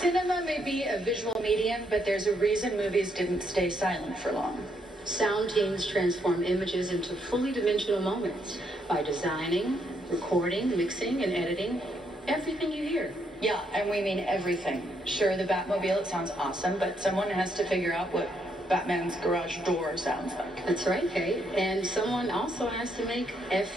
Cinema may be a visual medium, but there's a reason movies didn't stay silent for long. Sound teams transform images into fully dimensional moments by designing, recording, mixing, and editing everything you hear. Yeah, and we mean everything. Sure, the Batmobile, it sounds awesome, but someone has to figure out what Batman's garage door sounds like. That's right, Kate. And someone also has to make F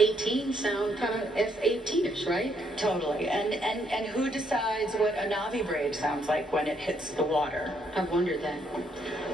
18 sound kind of F 18ish, right? Totally. And, and, and who decides what a Na'vi braid sounds like when it hits the water? I've wondered that.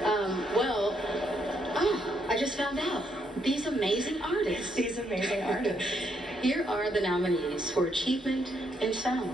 Um, well, oh, I just found out. These amazing artists. These amazing artists. Here are the nominees for Achievement in Sound.